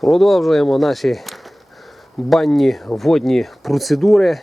Продовжуємо наші банні водні процедури.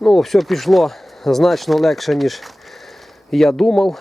Ну, все пішло значно легше, ніж я думав.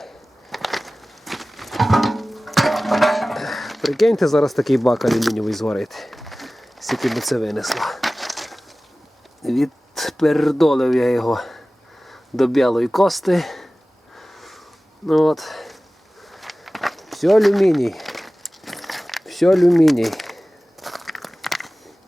Прикиньте, зараз такий бак алюмінієвий зварити. Скільки би це винесло. Відпердолив я його до білої кости. Ну от. Все алюміній. Все алюміній.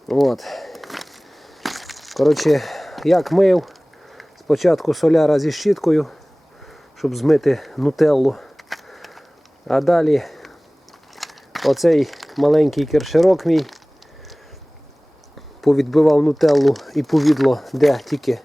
От. Коротше, як мив, спочатку соляра зі щіткою, щоб змити нутеллу. А далі оцей маленький кершерок мій повідбивав нутеллу і повідло, де тільки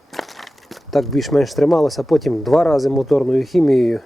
так більш-менш трималося, потім два рази моторною хімією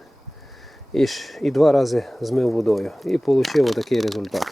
і, і два рази змив водою. І отримав такий результат.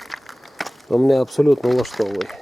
То мене абсолютно влаштовує.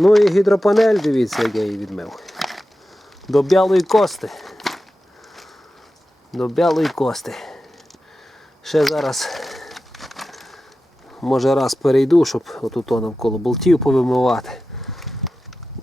Ну і гідропанель, дивіться, як я її відмив. До білої кости. До білої кости. Ще зараз, може раз перейду, щоб отут навколо болтів повимивати.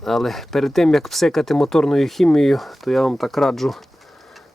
Але перед тим як псикати моторною хімією, то я вам так раджу,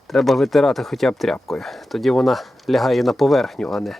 треба витирати хоча б тряпкою. Тоді вона лягає на поверхню, а не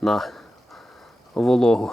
на вологу.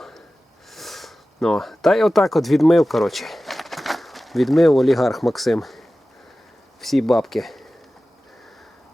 Ну, та й отак от відмив, коротше. Відмив олігарх Максим. Всі бабки.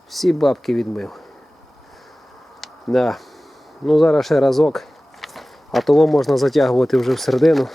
Всі бабки відмив. Да. Ну зараз ще разок. А того можна затягувати вже всередину.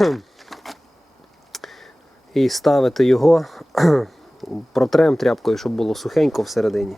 І ставити його, протрем тряпкою, щоб було сухенько всередині.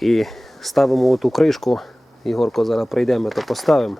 І ставимо оту кришку. Ігорко зараз прийдемо, то поставимо.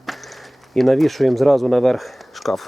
І навішуємо зразу наверх шкаф.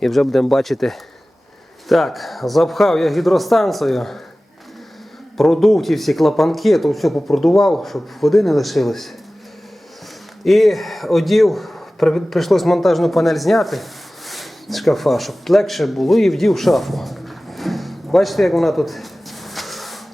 І вже будемо бачити. Так, запхав я гідростанцію. Продув ті всі клапанки, то все попродував, щоб води не лишилось. І одів, при- прийшлось монтажну панель зняти з шкафа, щоб легше було, і вдів шафу. Бачите, як вона тут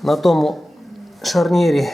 на тому шарнірі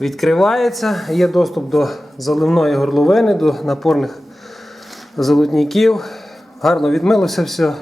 відкривається, є доступ до заливної горловини, до напорних золотників. Гарно відмилося все.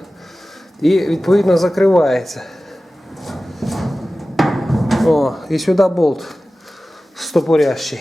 І відповідно закривається. О, і сюди болт стопорящий.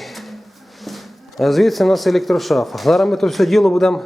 А звідси у нас електрошафа. Зараз ми то все діло будемо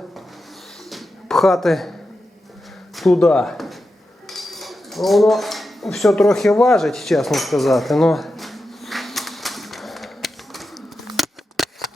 пхати туди. Воно все трохи важить, чесно сказати, але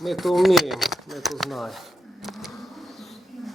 ми то вміємо, ми то знаємо.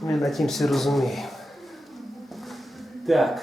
Ми на тім все розуміємо. Так.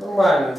Нормально.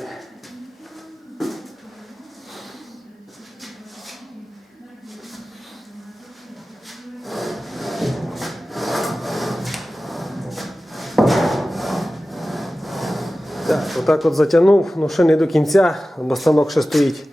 Отак от затягнув, ну ще не до кінця, бо станок ще стоїть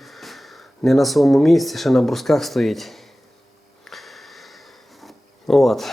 не на своєму місці, ще на брусках стоїть. От.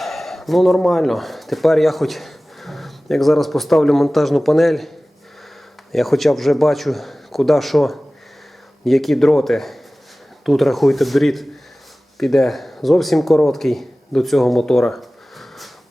Ну нормально. Тепер я хоч, як зараз поставлю монтажну панель, я хоча б вже бачу, куди що, які дроти. Тут рахуйте дріт піде зовсім короткий до цього мотора.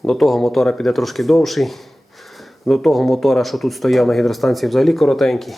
До того мотора піде трошки довший. До того мотора, що тут стояв на гідростанції, взагалі коротенький.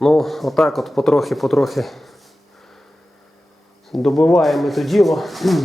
Ну, отак от потрохи-потрохи добиваємо ми діло.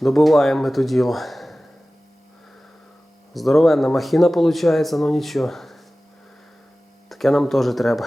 Добиваємо ми діло. Здоровенна махіна виходить, ну нічого. Таке нам теж треба.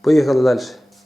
Поїхали далі.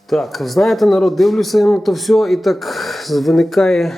Так, знаєте, народ, дивлюся на то все і так виникає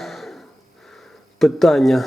питання.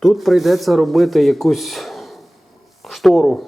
Тут прийдеться робити якусь штору.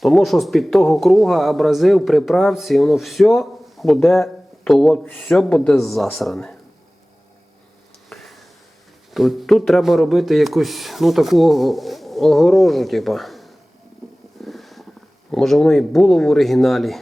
Тому що з-під того круга абразив приправці, воно все буде, то все буде засране. Тут, тут треба робити якусь ну, таку огорожу, типа. Може воно і було в оригіналі.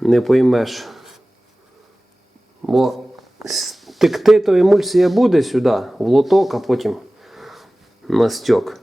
Не поймеш. Бо текти то емульсія буде сюди, в лоток, а потім на стьок.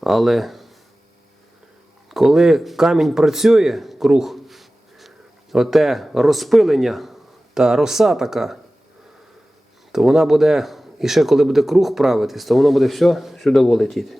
Але коли камінь працює круг, оте розпилення та роса така, то вона буде, і ще коли буде круг правитись, то воно буде все сюди летіти.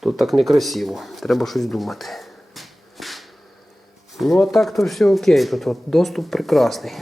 Тут так некрасиво. Треба щось думати. Ну а так то все окей. Тут от доступ прекрасний.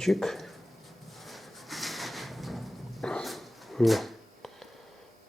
Чик. Ну.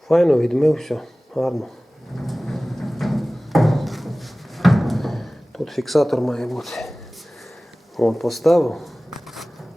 Файно відмив все, гарно. Тут фіксатор має бути. От поставив.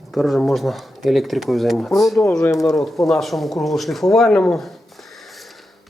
Тепер вже можна електрикою займатися. Продовжуємо народ по нашому кругу шліфувальному.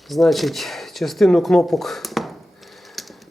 Значить, частину кнопок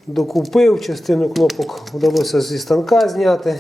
докупив, частину кнопок вдалося зі станка зняти.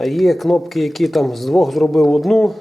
А є кнопки, які там з двох зробив одну.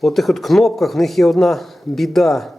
У тих от кнопках в них є одна біда.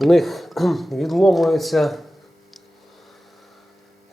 У них відломується.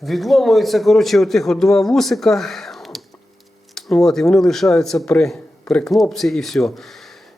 Відломуються, коротше, отих от два вусика. От, і вони лишаються при, при кнопці і все.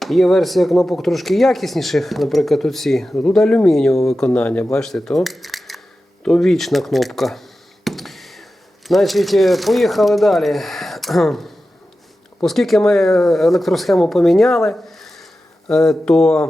Є версія кнопок трошки якісніших, наприклад, оці. Тут алюмінієве виконання, бачите, то, то вічна кнопка. Значить, е, поїхали далі. Оскільки ми електросхему поміняли, е, то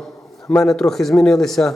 в мене трохи змінилися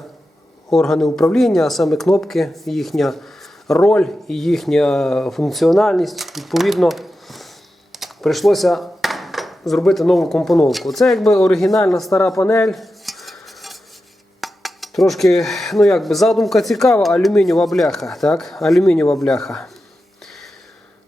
органи управління, а саме кнопки, їхня роль і їхня функціональність. Відповідно, прийшлося зробити нову компоновку. Це якби оригінальна стара панель. Трошки, ну якби задумка цікава, алюмінієва бляха. так? Алюмінієва бляха.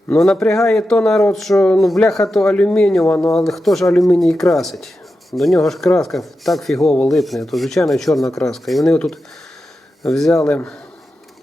Ну, напрягає то народ, що ну, бляха то алюмінієва, але хто ж алюміній красить? До нього ж краска так фігово липне, то звичайно чорна краска. І вони тут взяли,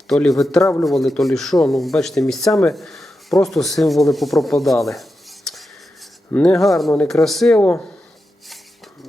то лі витравлювали, то лі що. Ну, бачите, місцями просто символи попропадали. Негарно, некрасиво.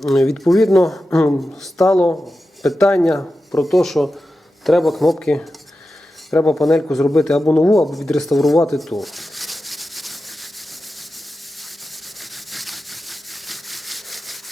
Відповідно, стало питання про те, що треба кнопки, треба панельку зробити або нову, або відреставрувати ту.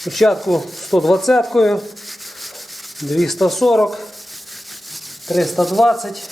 Спочатку 120-кою, 240, 320,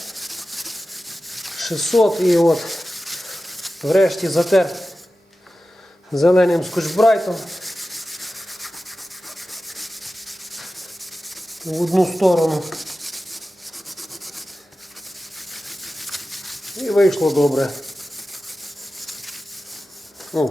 600 і от врешті затер зеленим скотчбрайтом в одну сторону. І вийшло добре. О.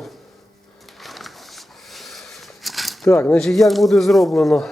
Так, значить, як буде зроблено?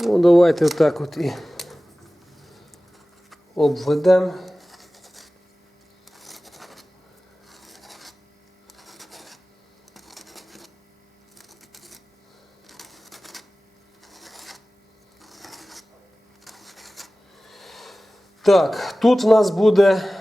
Ну, давайте отак от і обведемо. Так, тут в нас буде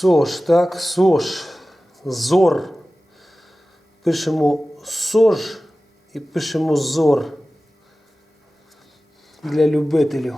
СОЖ, так, СОЖ, ЗОР. Пишемо СОЖ і пишемо ЗОР для любителів.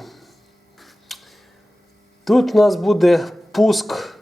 Тут у нас буде пуск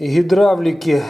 гідравліки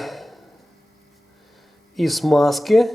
і смазки.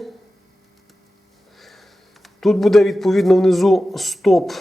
Тут буде відповідно внизу стоп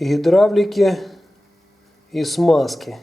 гідравліки і смазки.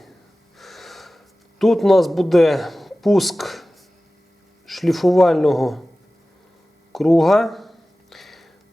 Тут у нас буде пуск шліфувального круга.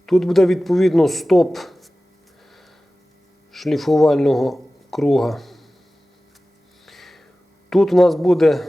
Тут буде відповідно стоп шліфувального круга. Тут у нас буде,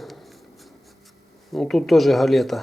ну тут теж галета.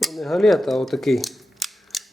Ну, не галета, а отакий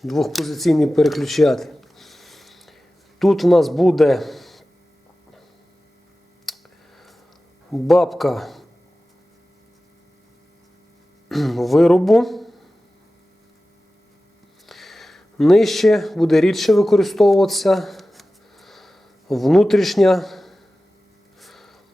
двохпозиційний переключатель. Тут у нас буде бабка виробу. Нижче буде рідше використовуватися внутрішня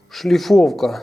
шліфовка.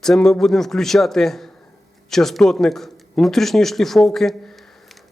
Це ми будемо включати частотник внутрішньої шліфовки,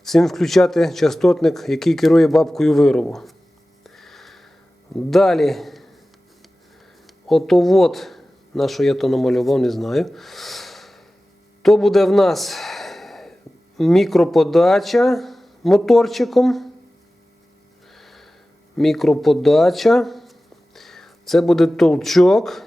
цим включати частотник, який керує бабкою виробу. Далі ото от, на що я то намалював, не знаю. То буде в нас мікроподача моторчиком. Мікроподача. Це буде толчок.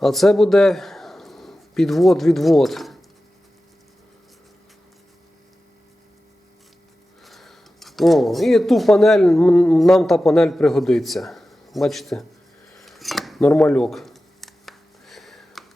А це буде підвод-відвод. О, і ту панель, нам та панель пригодиться. Бачите? Нормальок.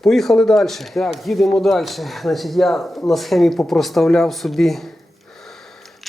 Поїхали далі. Так, їдемо далі. Значить, я на схемі попроставляв собі,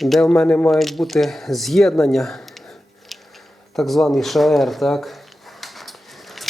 де в мене мають бути з'єднання, так званий шаер. Так.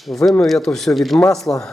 Вимив я то все від масла,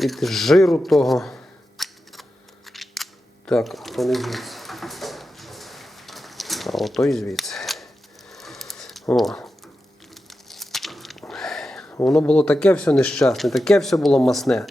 від жиру того. Так, а то не звідси. Ото і звідси. О. Воно було таке все нещасне, таке все було масне.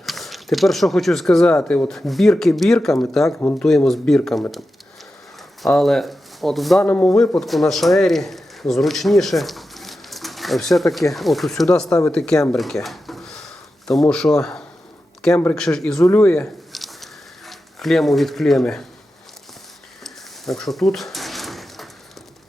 Тепер що хочу сказати, от бірки бірками, так, монтуємо з бірками там. Але от в даному випадку на шаері зручніше все-таки от сюди ставити кембрики. Тому що кембрик ще ж ізолює клему від клеми. Так що тут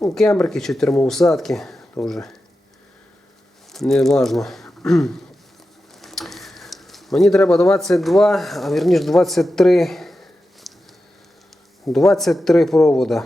ну, кембрики чи термоусадки, то вже не важно. Мені треба 22, а вірніше 23. 23 провода.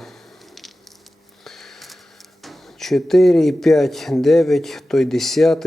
4, і 5, 9, той 10,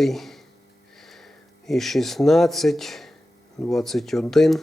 і 16, 21,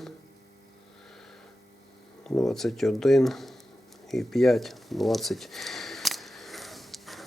21 і 5, 20.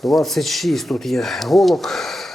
26 тут є голок,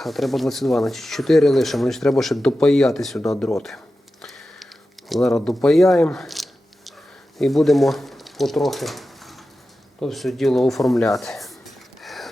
а треба 22, значить 4 лише. Мені ж треба ще допаяти сюди дроти. Зараз допаяємо і будемо потрохи то все діло оформляти.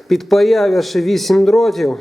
Підпаяв я ще 8 дротів.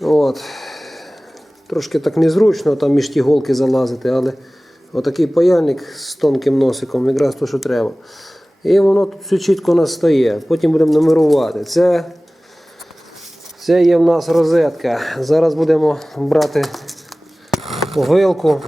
От. Трошки так незручно там між ті голки залазити, але отакий паяльник з тонким носиком, якраз то, що треба. І воно тут все чітко настає. Потім будемо нумерувати. Це, це є в нас розетка. Зараз будемо брати вилку.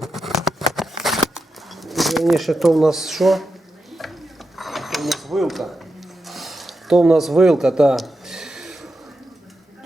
Вірніше, то в нас що? То в нас вилка. То в нас вилка, так.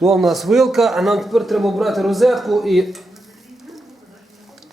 То в нас вилка, а нам тепер треба брати розетку і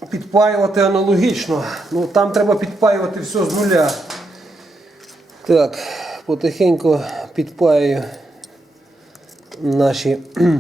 підпаювати аналогічно. Ну, там треба підпаювати все з нуля. Так, потихеньку підпаюю наші,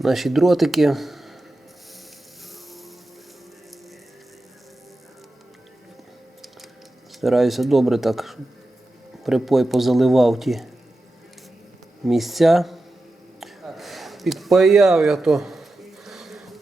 наші дротики. Стараюся добре так, припой позаливав ті місця. Підпаяв я то,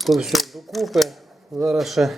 то все докупи. Зараз ще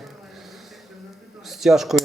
стяжкою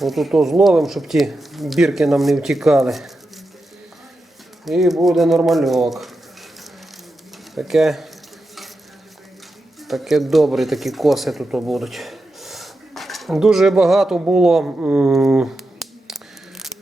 отут зловим, щоб ті бірки нам не втікали. І буде нормальок. Таке, таке добре, такі коси тут будуть. Дуже багато було.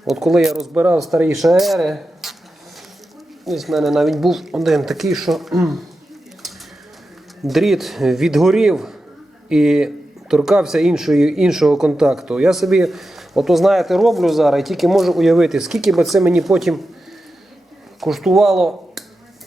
От коли я розбирав старі шаери, ось в мене навіть був один такий, що дріт відгорів і торкався іншої, іншого контакту. Я собі, ото знаєте, роблю зараз і тільки можу уявити, скільки би це мені потім коштувало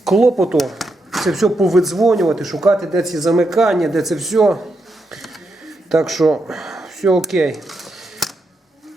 клопоту це все повидзвонювати, шукати, де ці замикання, де це все. Так що все окей.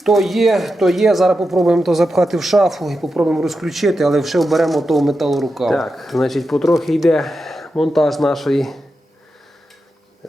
То є, то є. Зараз попробуємо то запхати в шафу і попробуємо розключити, але ще вберемо того металорукав. Так, значить, потрохи йде монтаж нашої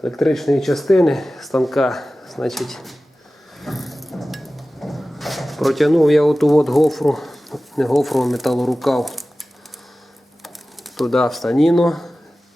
електричної частини станка. Значить, протягнув я оту от гофру, не гофру, а металорукав туди в станіну.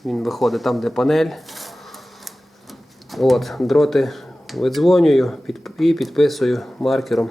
Він виходить там, де панель. От, дроти видзвонюю і підписую маркером.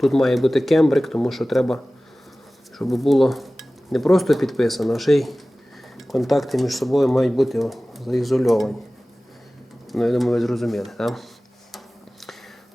Тут має бути кембрик, тому що треба, щоб було не просто підписано, а ще й контакти між собою мають бути заізольовані. Ну, я думаю, ви зрозуміли, так?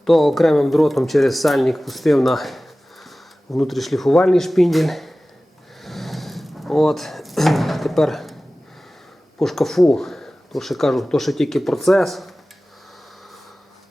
То окремим дротом через сальник пустив на внутрішліфувальний шпіндель. От. Тепер по шкафу. То ще кажу, то ще тільки процес.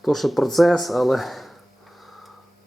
То ще процес, але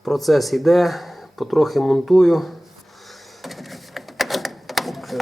процес йде, потрохи монтую.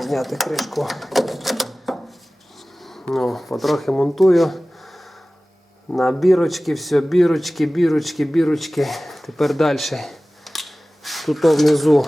Зняти кришку. Ну, потрохи монтую. На бірочки, все, бірочки, бірочки, бірочки. Тепер далі. Тут внизу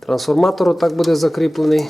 трансформатор так буде закріплений.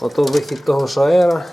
Ото вихід того шаера.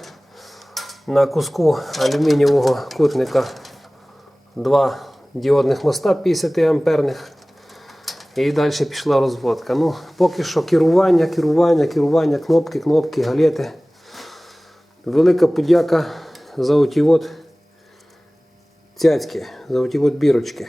На куску алюмінієвого кутника два діодних моста 50 амперних. І далі пішла розводка. Ну, поки що керування, керування, керування, кнопки, кнопки, галети. Велика подяка за оті от цяцьки, за оті от бірочки.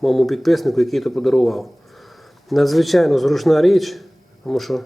Моєму підписнику, який то подарував. Надзвичайно зручна річ, тому що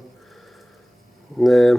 е,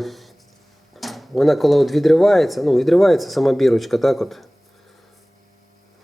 вона коли от відривається, ну відривається сама бірочка, так от.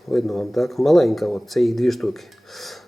Видно вам, так? Маленька, от, це їх дві штуки.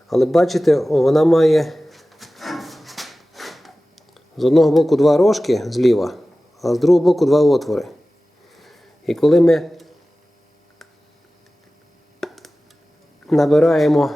Але бачите, вона має з одного боку два рожки зліва, а з другого боку два отвори. І коли ми набираємо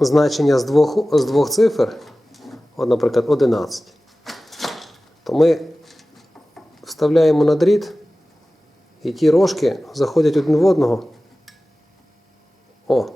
значення з двох, з двох цифр, от, наприклад, 11, то ми вставляємо на дріт, і ті рожки заходять один в одного. О!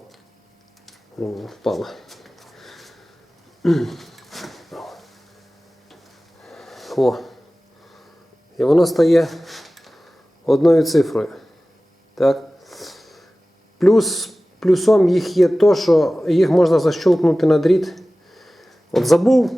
Ну, впало. О. І воно стає одною цифрою. Так? Плюс, плюсом їх є то, що їх можна защолкнути на дріт. От забув,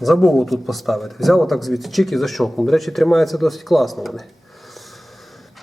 забув отут поставити. Взяв отак звідси чик і защолкнув. До речі, тримаються досить класно вони.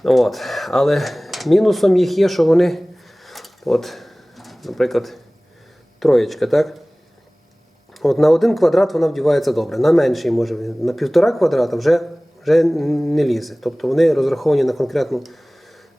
От. Але мінусом їх є, що вони, от, наприклад, троєчка, так? От на один квадрат вона вдівається добре, на менший може, на півтора квадрата вже, вже не лізе. Тобто вони розраховані на конкретну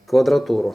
квадратуру.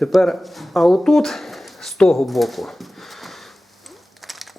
Тепер, а отут, з того боку,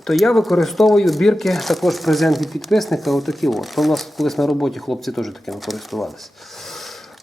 то я використовую бірки також презент від підписника, отакі от. У нас колись на роботі хлопці теж такими користувалися.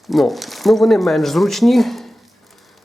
Ну, ну вони менш зручні.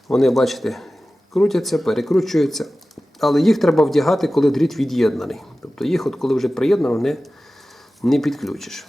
Вони, бачите, крутяться, перекручуються. Але їх треба вдягати, коли дріт від'єднаний. Тобто їх, от коли вже приєднано, не, не підключиш.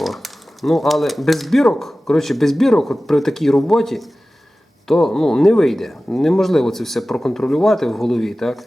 О. Ну, але без бірок, коротше, без бірок от при такій роботі, то ну, не вийде. Неможливо це все проконтролювати в голові. так?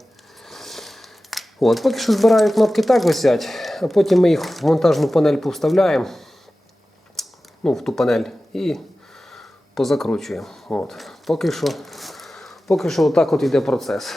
От, Поки що збираю кнопки так висять, а потім ми їх в монтажну панель повставляємо. Ну, в ту панель і позакручуємо. От. Поки що, поки що отак от іде процес.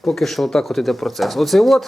Поки що отак от іде процес. Оцей от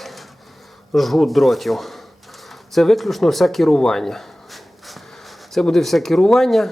жгут дротів. Це виключно все керування. Це буде все керування.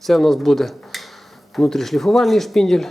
Це в нас буде внутрішліфувальний шпіндель.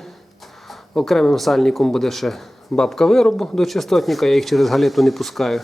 Окремим сальником буде ще бабка виробу до частотника, я їх через галету не пускаю.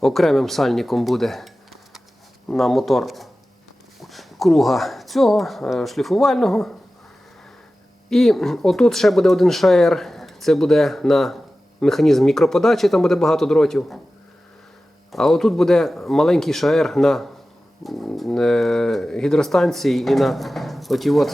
Окремим сальником буде на мотор круга цього е, шліфувального. І отут ще буде один шаєр. Це буде на механізм мікроподачі, там буде багато дротів. А отут буде маленький шаєр на е, гідростанції і на оті от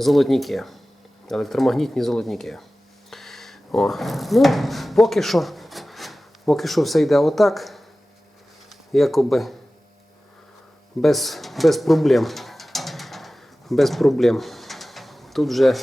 золотніки. Електромагнітні золотніки. О. Ну, поки що, поки що все йде отак. Якоби без, без проблем. Без проблем. Тут вже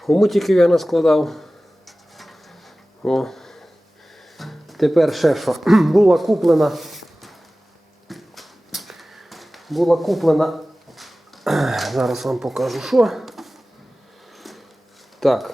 хомутиків я наскладав. О. Тепер ще що. Була куплена. Була куплена. Зараз вам покажу що. Так.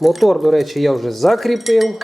Мотор, до речі, я вже закріпив.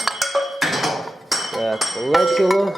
Так, полетіло.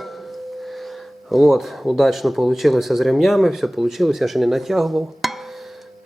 От, удачно вийшло з ремнями, все вийшло, я ще не натягував.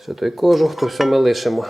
Ще той кожух, то все ми лишимо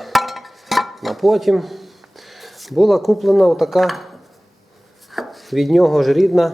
на потім. Була куплена отака від нього ж рідна,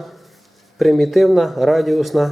примітивна радіусна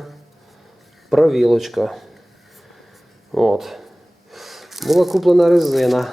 провілочка. От. Була куплена резина.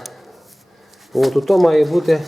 От тут має бути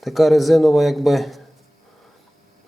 така резинова якби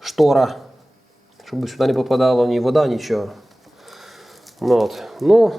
штора, щоб сюди не попадало ні вода, нічого. Ну, от. ну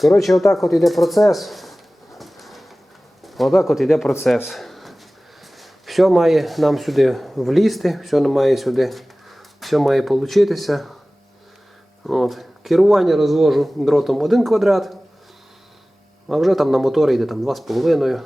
коротше, отак от іде процес. Отак от іде процес. Все має нам сюди влізти, все має сюди, все має получитися. От. Керування розвожу дротом 1 квадрат, а вже там на мотори йде там 2,5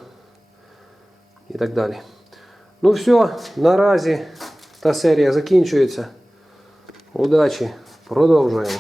і так далі. Ну все, наразі та серія закінчується. Удачі, продовжуємо.